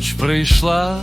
ніч прийшла,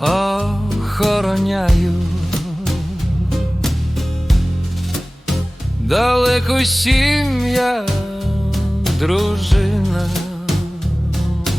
охороняю. Далеко сім'я, дружина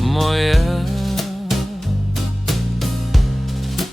моя,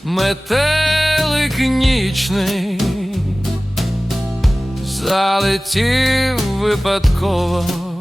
метелик нічний залетів випадково.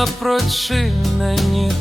Вікна прочинені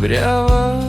темрява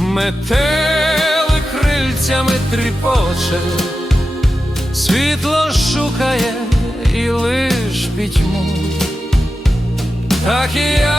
Метели крильцями тріпоче, світло шукає і лиш пітьму, так і я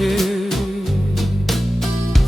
Екелочі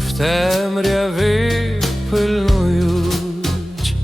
в темряві пильнують,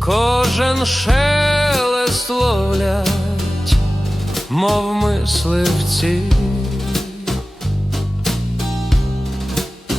кожен шелест ловлять, мов мисливці.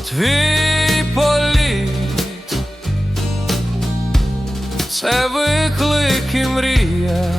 Твій політ це виклик і мрія,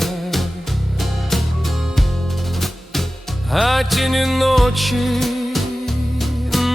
а тіні ночі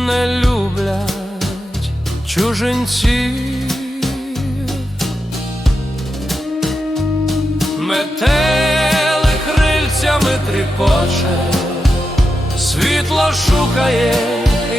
не люблять чужинці. Метели крильцями тріпоче, світло шукає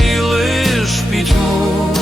і лиш пітьму,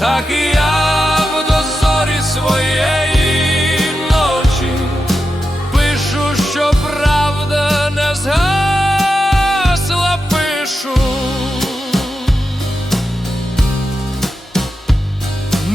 так і я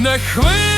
Не хвилюйся,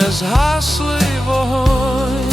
незгаслий вогонь,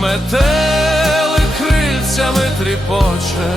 метели крильцями тріпоче,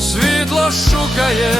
світло шукає